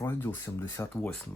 Розділ 78.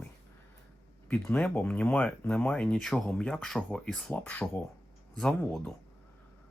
Під небом немає, немає нічого м'якшого і слабшого за воду.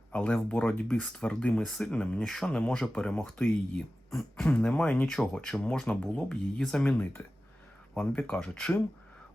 Але в боротьбі з твердим і сильним ніщо не може перемогти її. немає нічого, чим можна було б її замінити. Ванбі каже, чим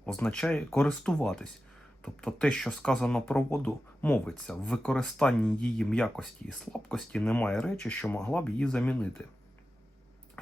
означає користуватись. Тобто те, що сказано про воду, мовиться, в використанні її м'якості і слабкості немає речі, що могла б її замінити.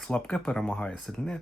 Слабке перемагає сильне,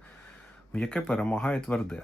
м'яке перемагає тверде.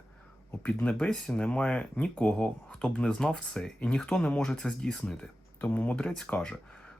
У піднебесі немає нікого, хто б не знав це, і ніхто не може це здійснити. Тому мудрець каже: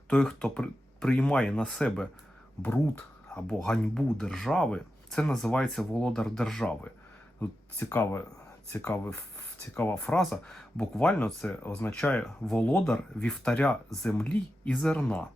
той, хто при- приймає на себе бруд або ганьбу держави, це називається володар держави. Тут цікаве, цікаве, цікава фраза. Буквально це означає володар вівтаря землі і зерна.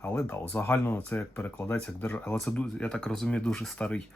Але да, узагальнено це як перекладається як держава. Але це я так розумію, дуже старий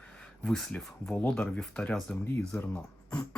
вислів володар вівтаря землі і зерна.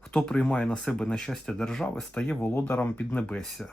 Хто приймає на себе нещастя держави, стає володарем піднебесся.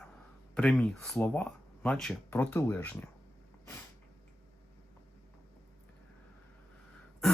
Прямі слова, наче протилежні.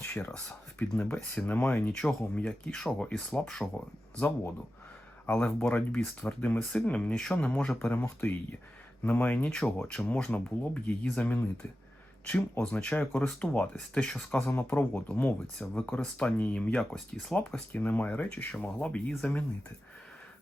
Ще раз, в піднебесі немає нічого м'якішого і слабшого за воду. Але в боротьбі з твердим і сильним ніщо не може перемогти її. Немає нічого, чим можна було б її замінити. Чим означає користуватись? Те, що сказано про воду, мовиться, в використанні її м'якості і слабкості немає речі, що могла б її замінити.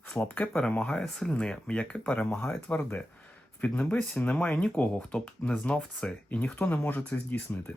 Слабке перемагає сильне, м'яке перемагає тверде. В піднебесі немає нікого, хто б не знав це, і ніхто не може це здійснити.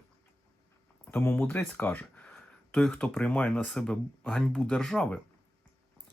Тому мудрець каже: той, хто приймає на себе ганьбу держави,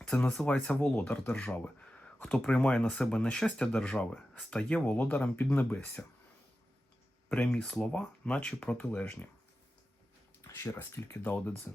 це називається володар держави. Хто приймає на себе нещастя держави, стає володарем піднебесся. Прямі слова, наче протилежні. Ще раз тільки Даодедзин.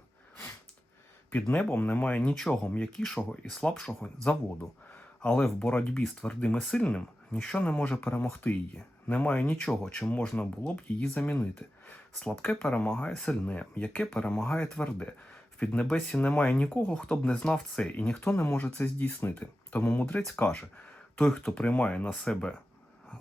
Під небом немає нічого м'якішого і слабшого за воду, але в боротьбі з твердим і сильним ніщо не може перемогти її. Немає нічого, чим можна було б її замінити. Слабке перемагає сильне, м'яке перемагає тверде. Піднебесі немає нікого, хто б не знав це, і ніхто не може це здійснити. Тому мудрець каже: той, хто приймає на себе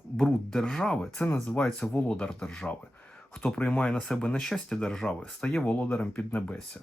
бруд держави, це називається володар держави. Хто приймає на себе нещастя держави, стає володарем піднебесся.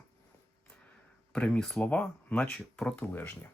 Прямі слова, наче протилежні.